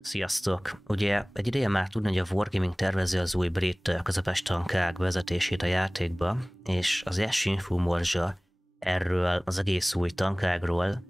Sziasztok! Ugye egy ideje már tudni, hogy a Wargaming tervezi az új brit közepes tankák vezetését a játékba, és az első infomorzsa erről az egész új tankágról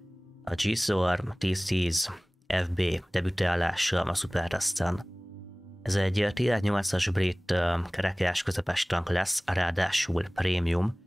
a G-Swarm 1010 FB debütálása a Supertestan. Ez egy TR-8-as brit kerekes közepes tank lesz, ráadásul prémium,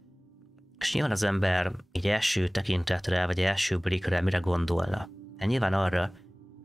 és nyilván az ember egy első tekintetre, vagy első blikre mire gondolna? Hát nyilván arra,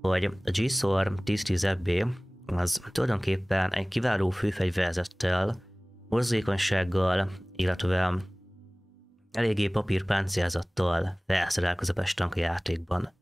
hogy a G-Swarm 1010 FB az tulajdonképpen egy kiváló főfegyverzettel, morzékonysággal, illetve eléggé papírpáncélzattal felszerel közepes tank a játékban.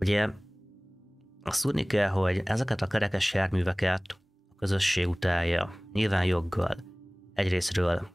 Ugye azt tudni kell, hogy ezeket a kerekes járműveket a közösség utálja, nyilván joggal. Egyrésztről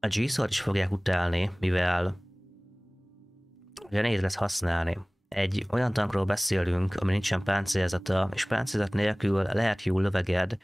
a g is fogják utálni, mivel ugye nehéz lesz használni. Egy olyan tankról beszélünk, ami nincsen páncélzata, és páncélzat nélkül lehet jó löveged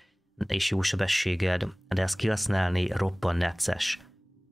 és jó sebességed, de ezt kihasználni roppan necces.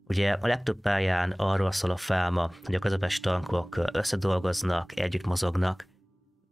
Ugye a legtöbb pályán arról szól a fáma, hogy a közepes tankok összedolgoznak, együtt mozognak,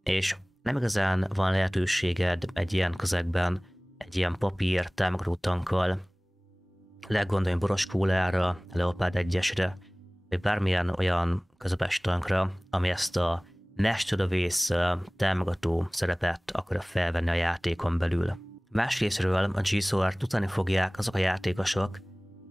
és nem igazán van lehetőséged egy ilyen közegben, egy ilyen papír támogató tankkal, lehet gondolni Boroskólára, Leopard 1-esre, vagy bármilyen olyan közepes tankra, ami ezt a mesterövész támogató szerepet akarja felvenni a játékon belül. Másrésztről a g tudani fogják azok a játékosok,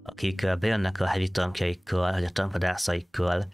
akik bejönnek a heavy tankjaikkal, vagy a tankvadászaikkal,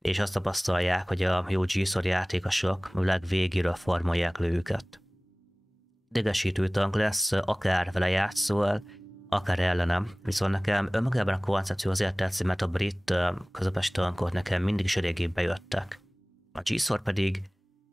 és azt tapasztalják, hogy a jó g játékosok világ végéről formolják le őket. Idegesítő tank lesz, akár vele játszol, akár ellenem, viszont nekem önmagában a koncepció azért tetszik, mert a brit közepes tankok nekem mindig is eléggé bejöttek. A g pedig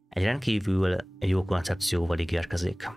egy rendkívül jó koncepcióval ígérkezik.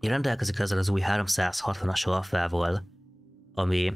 Rendelkezik ezzel az új 360-as alfával, ami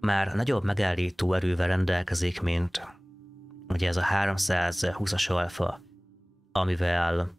már nagyobb megállító erővel rendelkezik, mint ugye ez a 320-as alfa, amivel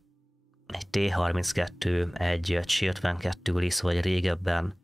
egy T-32, egy Shield 2 Lisz vagy régebben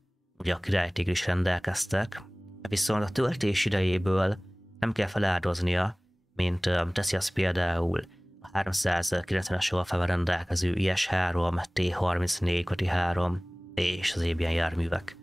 ugye a királytig is rendelkeztek, viszont a töltés idejéből nem kell feláldoznia, mint teszi azt például a 390-es alfával rendelkező IS-3, T-34, Kati 3 és az ébien járművek.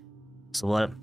Szóval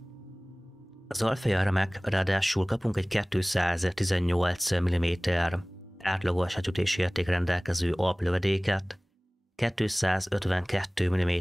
az alfajáramek ráadásul kapunk egy 218 mm átlagos átütési érték rendelkező alplövedéket, 252 mm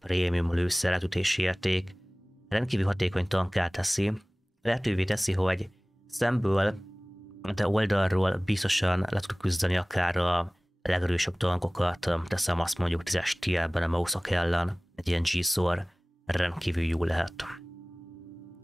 prémium lőszer átütési érték, rendkívül hatékony tanká teszi, lehetővé teszi, hogy szemből, de oldalról biztosan le tud küzdeni akár a legerősebb tankokat, teszem azt mondjuk 10-es tielben a mouse ellen, egy ilyen g rendkívül jó lehet.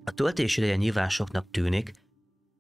A töltés ideje nyilván soknak tűnik,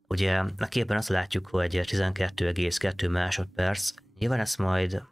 ugye a képen azt látjuk, hogy 12,2 másodperc, nyilván ezt majd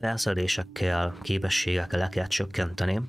felszerelésekkel, képességekkel le kell csökkenteni.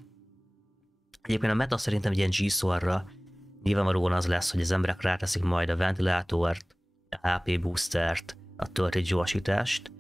Egyébként a meta szerintem egy ilyen G-szorra nyilvánvalóan az lesz, hogy az emberek ráteszik majd a ventilátort, a HP boostert, a töltés gyorsítást,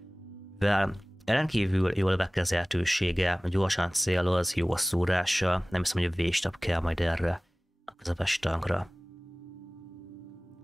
mivel rendkívül jól bekezeltősége, gyorsan céloz, jó szúrása, nem hiszem, hogy a véstab kell majd erre a közepes tankra.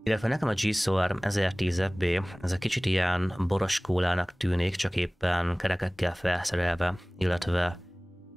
Illetve nekem a G-Swarm 1010 FB, ez egy kicsit ilyen boroskólának tűnik, csak éppen kerekekkel felszerelve, illetve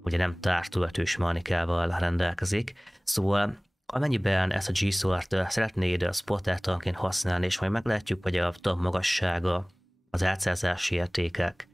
ugye nem tártulatős manikával rendelkezik. Szóval amennyiben ezt a g t szeretnéd a spotter tankként használni, és majd meglátjuk, hogy a top magassága, az átszázási értékek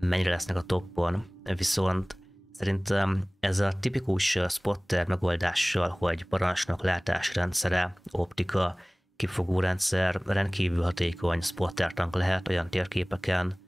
mennyire lesznek a toppon, viszont Szerintem ez a tipikus spotter megoldással, hogy parancsnok látásrendszere, optika, kifogó rendszer rendkívül hatékony spotter lehet olyan térképeken,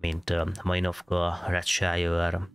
mint Mainovka, Redshire,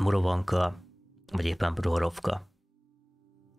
Murovanka, vagy éppen Brorovka.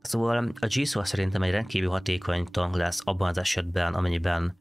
Szóval a g szerintem egy rendkívül hatékony tank lesz abban az esetben, amennyiben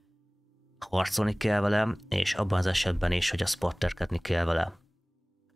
harcolni kell vele, és abban az esetben is, hogy a spotterkedni kell vele.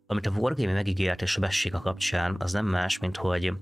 Amit a Wargame megígért és a kapcsán, az nem más, mint hogy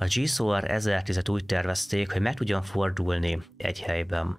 a G-SOAR 1010-et úgy tervezték, hogy meg tudjon fordulni egy helyben.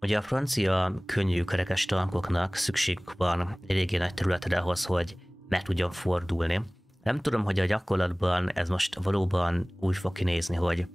Ugye a francia könnyű kerekes tankoknak szükségük van eléggé nagy területre ahhoz, hogy meg tudjon fordulni. Nem tudom, hogy a gyakorlatban ez most valóban úgy fog kinézni, hogy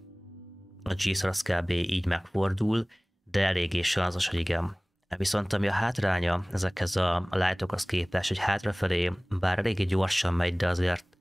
a g kb. így megfordul, de eléggé sanszos, hogy igen. Viszont ami a hátránya ezekhez a lightokhoz képest, hogy hátrafelé, bár eléggé gyorsan megy, de azért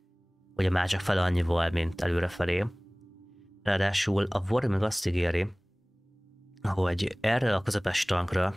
ugye már csak fel annyival, mint előrefelé. Ráadásul a Warhammer azt ígéri, hogy erre a közepes tankra,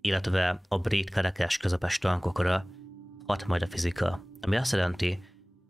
illetve a brit kerekes közepes tankokra hat majd a fizika. Ami azt jelenti,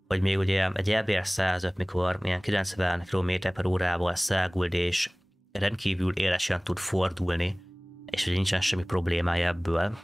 hogy még ugye egy EBR 105, mikor ilyen 90 km per órával száguld és rendkívül élesen tud fordulni, és hogy nincsen semmi problémája ebből,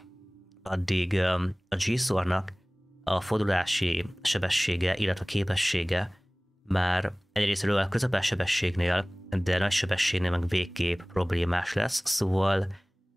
addig um, a g a fordulási sebessége, illetve képessége már egyrésztről a közepes sebességnél, de nagy sebességnél meg végképp problémás lesz, szóval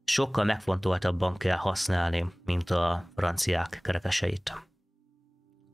sokkal megfontoltabban kell használni, mint a franciák kerekeseit.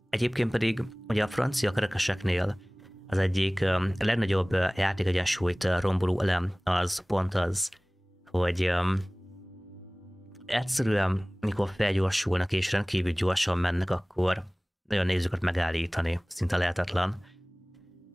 Egyébként pedig ugye a francia kerekeseknél az egyik legnagyobb játékegyensúlyt romboló elem az pont az, hogy egyszerűen, mikor felgyorsulnak és rendkívül gyorsan mennek, akkor nagyon nehéz őket megállítani, szinte lehetetlen.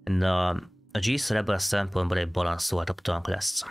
Na, a g ebből a szempontból egy balanszoltabb tank lesz.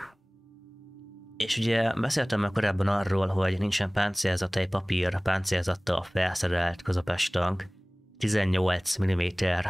És ugye beszéltem már korábban arról, hogy nincsen páncélzata egy papír páncélzattal felszerelt közepes tank, 18 mm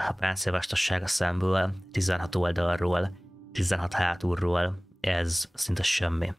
a páncélvastagsága szemből, 16 oldalról, 16 hátulról, ez szinte semmi.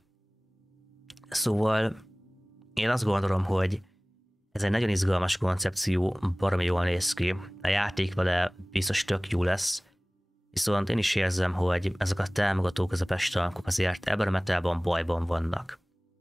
Szóval én azt gondolom, hogy ez egy nagyon izgalmas koncepció, baromi jól néz ki. A játék vele biztos tök jó lesz, viszont én is érzem, hogy ezek a támogató közepes tankok azért ebben a metalban bajban vannak.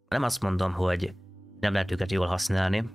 Nem azt mondom, hogy nem lehet őket jól használni,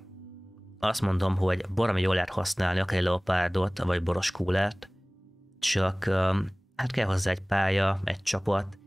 azt mondom, hogy baromi jól lehet használni akár egy leopárdot, vagy boros kúlát, csak hát kell hozzá egy pálya, egy csapat,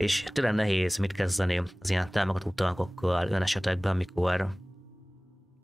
és tényleg nehéz mit kezdeni az ilyen támogató tankokkal olyan esetekben, amikor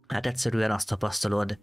hát egyszerűen azt tapasztalod,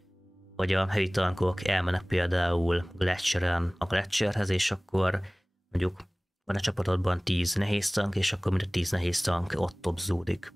hogy a helyi tankok elmennek például Gletscheren a Gletscherhez, és akkor mondjuk van a csapatodban 10 nehéz tank, és akkor mind a 10 nehéz tank ott topzódik.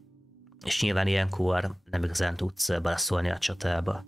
És nyilván ilyenkor nem igazán tudsz beleszólni a csatába.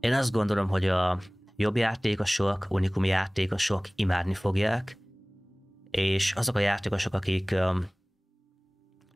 Én azt gondolom, hogy a jobb játékosok, unikum játékosok imádni fogják, és azok a játékosok, akik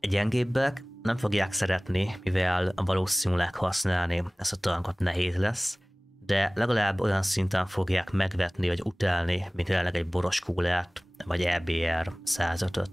gyengébbek, nem fogják szeretni, mivel valószínűleg használni ezt a tankot nehéz lesz, de legalább olyan szinten fogják megvetni vagy utálni, mint jelenleg egy boros kúlát, vagy EBR 105-öt.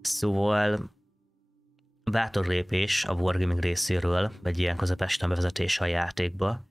Szóval bátor lépés a Wargaming részéről, egy ilyen közepesten bevezetése a játékba.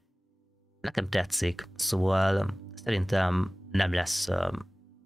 Nekem tetszik, szóval szerintem nem lesz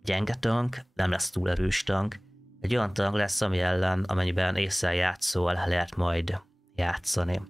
gyenge tank, nem lesz túl erős tank. Egy olyan tank lesz, ami ellen, amennyiben észre játszol, lehet majd játszani.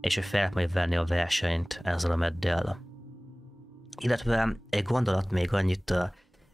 És hogy fel majd venni a versenyt ezzel a meddel. Illetve egy gondolat még annyit uh,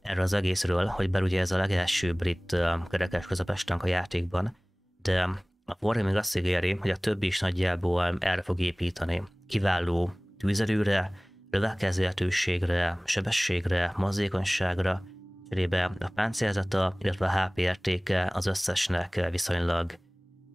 erről az egészről, hogy bár ugye ez a legelső brit uh, kerekes közepes tank a játékban, de a Warhammer azt ígéri, hogy a többi is nagyjából erre fog építeni. Kiváló tűzerőre, lövelkezhetőségre, sebességre, mozékonyságra, Cserébe a páncélzata, illetve a HP értéke az összesnek viszonylag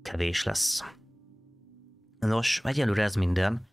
kevés lesz. Nos, egyelőre ez minden.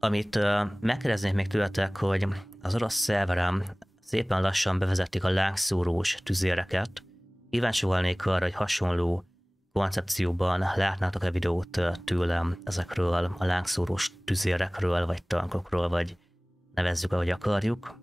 Amit megkérdeznék még tőletek, hogy az orosz szerverem szépen lassan bevezetik a lángszórós tüzéreket. Kíváncsi volnék arra, hogy hasonló koncepcióban látnátok-e videót tőlem ezekről a lángszórós tüzérekről, vagy tankokról, vagy nevezzük, ahogy akarjuk.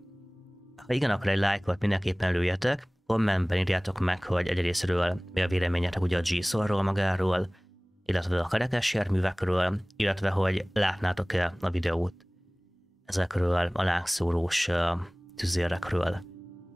Ha igen, akkor egy lájkot mindenképpen lőjetek, kommentben írjátok meg, hogy egyrésztről mi a véleményetek ugye a G-szorról magáról, illetve a kerekes járművekről, illetve hogy látnátok-e a videót ezekről a lágszórós tüzérekről.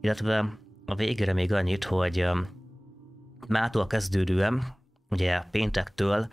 Illetve a végére még annyit, hogy mától kezdődően, ugye péntektől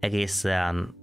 egészen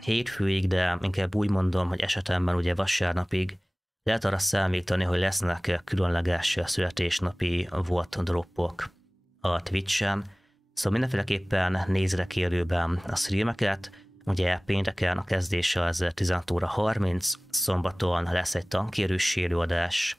hétfőig, de inkább úgy mondom, hogy esetemben ugye vasárnapig lehet arra számítani, hogy lesznek különleges születésnapi volt droppok a Twitch-en, szóval mindenféleképpen nézzetek élőben a streameket, Ugye pénteken a kezdés az 16 óra 30, szombaton lesz egy tankérős élőadás,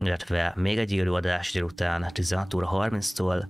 illetve még egy élőadás délután 16 óra 30-tól,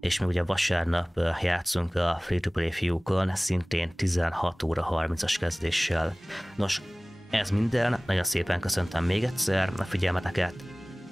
és mi ugye vasárnap játszunk a Free-to-Play fiúkon, szintén 16 óra 30-as kezdéssel. Nos, ez minden, nagyon szépen köszöntem még egyszer a figyelmeteket.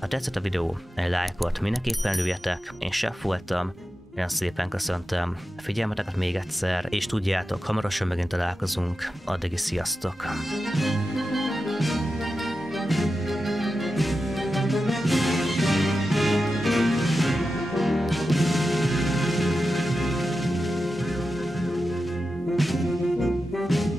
Ha tetszett a videó, egy lájkot mindenképpen lőjetek, én Chef voltam, Én szépen köszöntöm a figyelmeteket még egyszer, és tudjátok, hamarosan megint találkozunk. Addigi sziasztok!